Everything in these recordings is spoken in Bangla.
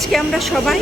আজকে আমরা সবাই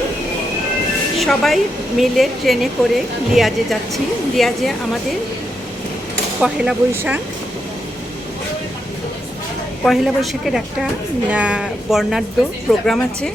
সবাই মিলে ট্রেনে করে লিয়াজে যাচ্ছি। লিয়াজে আমাদের পহেলা বৈশাখ। পহেলা বৈশাখের একটা বর্ণাঢ্য প্রোগ্রাম আছে।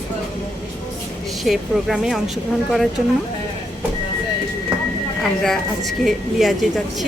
সে প্রোগ্রামে অংশগ্রহণ করার জন্য আমরা আজকে লিয়াজে যাচ্ছি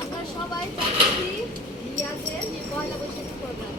আমরা সবাই যাচ্ছি রিয়াজের পয়লা বৈশাখী প্রোগ্রাম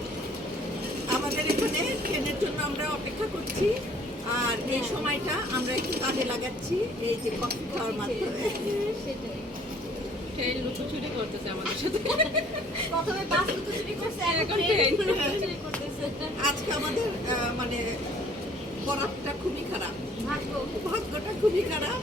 আমাদের এখানে ট্রেনের জন্য আমরা অপেক্ষা করছি আর এই সময়টা আমরা একটু কাজে লাগাচ্ছি এই যে কফি খাওয়ার মাধ্যমে লুকোচুরি করতেছে আমাদের সাথে প্রথমে বাস লুকোচুরি করছে এখন এখন ট্রেন ট্রেন। লুকোচুরি করতেছে আজকে আমাদের মানে বরাতটা খুবই খারাপ ভাগ্য ভাগ্যটা খুবই খারাপ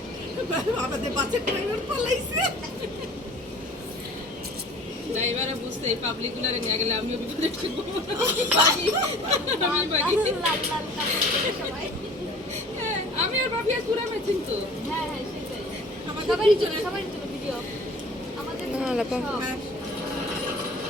আমাদের বাসের ড্রাইভার পালাইছে ড্রাইভারে বুঝতে এই পাবলিক গুলারে নিয়ে গেলে আমিও বিপদে বাকি আমি বাকি লাল লাল কাপড় পরে সবাই হ্যাঁ, ভাবি তো হ্যাঁ হ্যাঁ সেটাই আমাদের সবাই জন্য সবাই ভিডিও আমাদের না, লাপা। হ্যাঁ,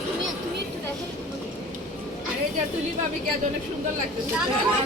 তুমি তুমি একটু দেখো আরে যা তুলি ভাবি কি অনেক সুন্দর লাগতেছে না,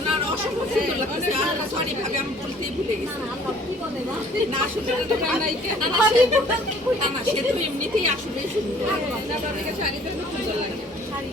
না, না, অসম্ভব সুন্দর লাগতেছে। আর sorry ভাবে, আমি বলতেই ভুলে গেছি। না আল্লাহ কি বলে না না, আসলে তো- তোমরা নায়িকা। না, না, না, না, সে তো এমনিতেই আসলেই সুন্দর। না ভাবিকে শাড়িতে খুব সুন্দর লাগে শাড়ি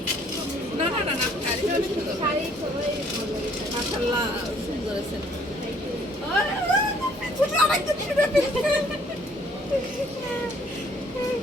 না, না, না, না, শাড়ি অনেক সুন্দর। শাড়ি সবাই ভালো লাগে মাশাআল্লাহ, সুন্দর আছে।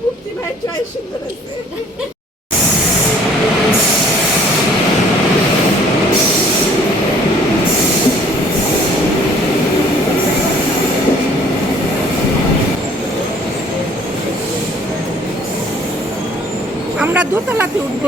মুক্তি ভাই চয়েস সুন্দর আমরা দোতলাতে উঠব।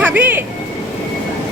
ভাবি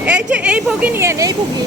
এই যে এই বগি নিয়ে এই বগি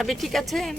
ভাবি ঠিক আছেন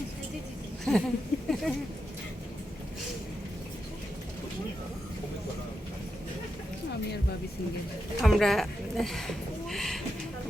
আমরা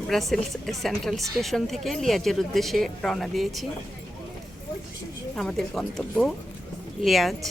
ব্রাসেলস সেন্ট্রাল স্টেশন থেকে লিয়াজের উদ্দেশ্যে রওনা দিয়েছি। আমাদের গন্তব্য লিয়াজ।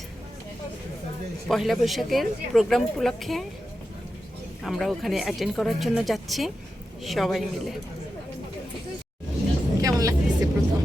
পয়লা বৈশাখের প্রোগ্রাম উপলক্ষে আমরা ওখানে অ্যাটেন্ড করার জন্য যাচ্ছি। সবাই মিলে। কেমন লাগতেছে প্রথম?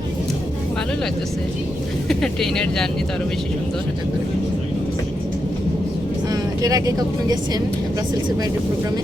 ভালো লাগতেছে। ট্রেনের জার্নি তো আরও বেশি সুন্দর। এর আগে কখনো গেছেন ব্রাসেলসের বাইরের প্রোগ্রামে?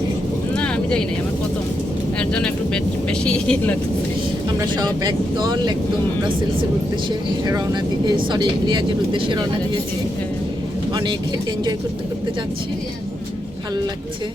না আমি যাই নাই আমার প্রথম। এর জন্য একটু বেশি লাগতেছে। আমরা সব একদল একদম ব্রাসেলসের উদ্দেশ্যে রওনা দিয়ে সরি লিয়াজের উদ্দেশ্যে রওনা দিয়েছি। হ্যাঁ। অনেক এনজয় করতে করতে যাচ্ছি। ভালো লাগছে।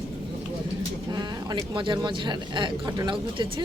অনেক মজার মজার ঘটনাও ঘটেছে।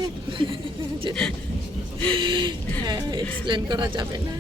হ্যাঁ এক্সপ্লেন করা যাবে না।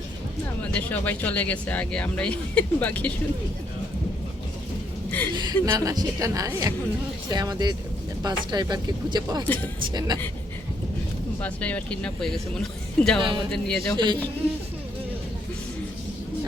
আমাদের সবাই চলে গেছে আগে আমরাই বাকি শুনি। না না সেটা না এখন হচ্ছে আমাদের বাস ড্রাইভারকে খুঁজে পাওয়া যাচ্ছে না। বাস ড্রাইভার কিডন্যাপ হয়ে গেছে মনে হয় যাওয়া আমাদের নিয়ে যাওয়া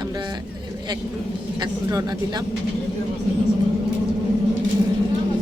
আমরা এখন এখন রওনা দিলাম।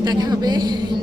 দেখা হবে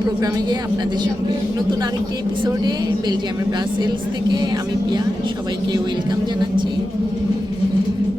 প্রোগ্রামে গিয়ে আপনাদের সঙ্গে নতুন আরেকটি এপিসোডে বেলজিয়ামের ব্রাসেলস থেকে আমি পিয়া, সবাইকে ওয়েলকাম জানাচ্ছি।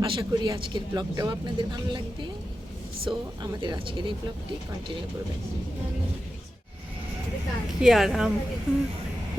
আশা করি আজকের ব্লগটাও আপনাদের ভালো লাগবে। সো আমাদের আজকের এই ব্লগটি কন্টিনিউ করবেন। কি আরাম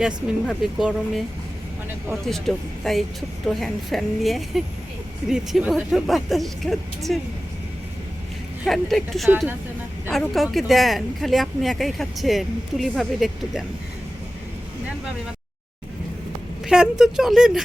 ইয়াসমিন ভাবে গরমে অতিষ্ঠ, তাই ছোট্ট হ্যান্ড ফ্যান নিয়ে রীতিমতো বাতাস খাচ্ছে। ফ্যানটা একটু শুধু আরও কাউকে দেন খালি আপনি একাই খাচ্ছেন তুলি ভাবে একটু দেন। ফ্যান তো চলে না।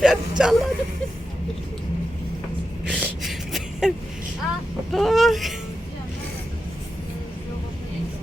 ফ্যান চালান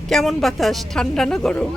কেমন বাতাস? ঠান্ডা না গরম?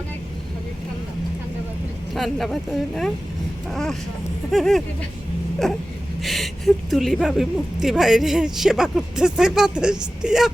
ঠান্ডা বাতাস না? আহ। তুলি ভাবে মুক্তি ভাইরে সেবা করতেছে বাতাস দিয়া।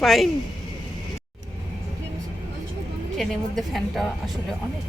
ফাইন ট্রেনের মধ্যে ফ্যানটা আসলে অনেক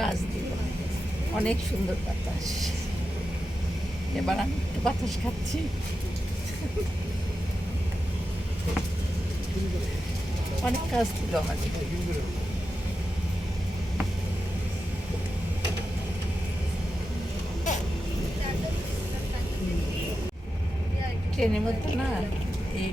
কাজ দিল। অনেক সুন্দর বাতাস। এবার আমি একটু বাতাস খাচ্ছি। অনেক কাজ দিল আমাদের। ট্রেনের মধ্যে না এই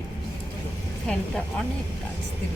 ফ্যানটা অনেক কাজ দিল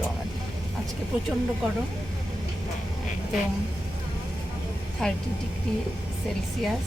আজকে প্রচণ্ড গরম, একদম থার্টি ডিগ্রি সেলসিয়াস।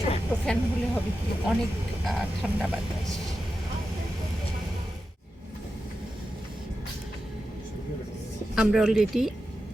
ছোট্ট ফ্যান হলে হবে কি? অনেক ঠান্ডা বাতাস। আমরা অলরেডি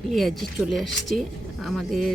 লিয়াজি চলে আসছি। আমাদের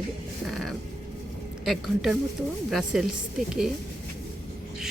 এক ঘণ্টার মতো ব্রাসেলস থেকে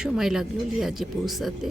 সময় লাগল লিয়াজে পৌঁছাতে।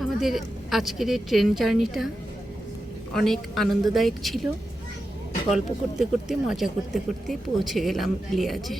আমাদের আজকের এই ট্রেন জার্নিটা অনেক আনন্দদায়ক ছিল। গল্প করতে করতে, মজা করতে করতে পৌঁছে গেলাম লিয়াজে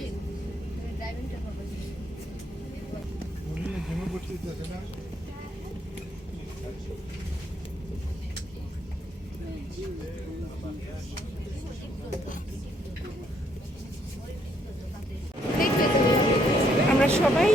আমরা সবাই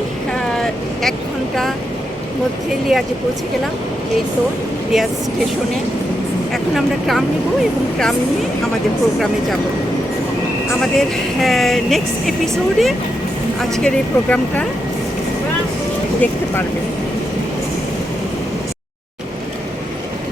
এক ঘণ্টা মধ্যে লিয়াজে পৌঁছে গেলাম। এই তো লিয়াজ স্টেশনে। এখন আমরা ট্রাম নেব এবং ট্রাম নিয়ে আমাদের প্রোগ্রামে যাব। আমাদের নেক্সট এপিসোডে আজকের এই প্রোগ্রামটা দেখতে পারবেন।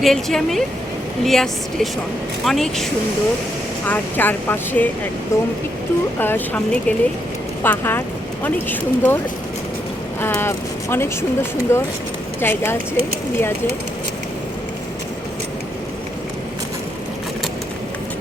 বেলজিয়ামের লিয়াস স্টেশন অনেক সুন্দর, আর চারপাশে একদম একটু সামনে গেলে পাহাড়। অনেক সুন্দর অনেক সুন্দর সুন্দর জায়গা আছে লিয়াজে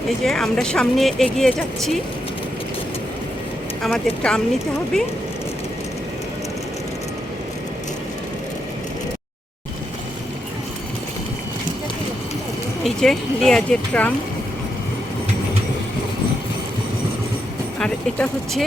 এই যে আমরা সামনে এগিয়ে যাচ্ছি। আমাদের ট্রাম নিতে হবে। এই যে লিয়াজের ট্রাম। আর এটা হচ্ছে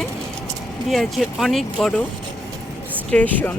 লিয়াজের অনেক বড় স্টেশন।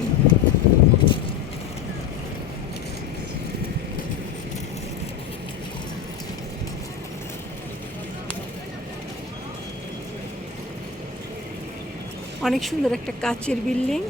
অনেক সুন্দর একটা কাচের বিল্ডিং।